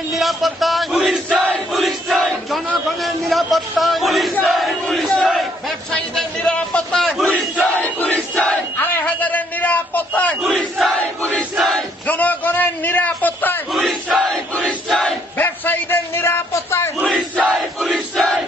জনগণের নিরাপত্তায়। পুলিশ চাই পুলিশ চাই। জনগণের নিরাপত্তায়। পুলিশ চাই পুলিশ চাই। ব্যবসায়ীদের নিরাপত্তায়। পুলিশ চাই পুলিশ চাই। আড়াই হাজারের নিরাপত্তায়। পুলিশ চাই পুলিশ চাই। জনগণের নিরাপত্তায়। পুলিশ চাই পুলিশ চাই। ব্যবসায়ীদের নিরাপত্তায়। পুলিশ চাই পুলিশ চাই।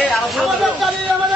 এই আরও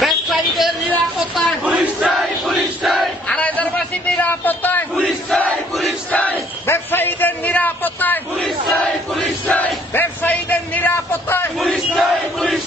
ব্যবসায়ীদের নিরাপত্তায়। পুলিশ চাই পুলিশ চাই। আড়াইজারবাসীর নিরাপত্তায়। পুলিশ চাই পুলিশ চাই। ব্যবসায়ীদের নিরাপত্তায়। পুলিশ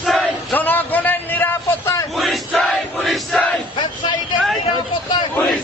চাই জনগণের নিরাপত্তায়। পুলিশ চাই পুলিশ চাই। ব্যবসায়ীদের নিরাপত্তায়। পুলিশ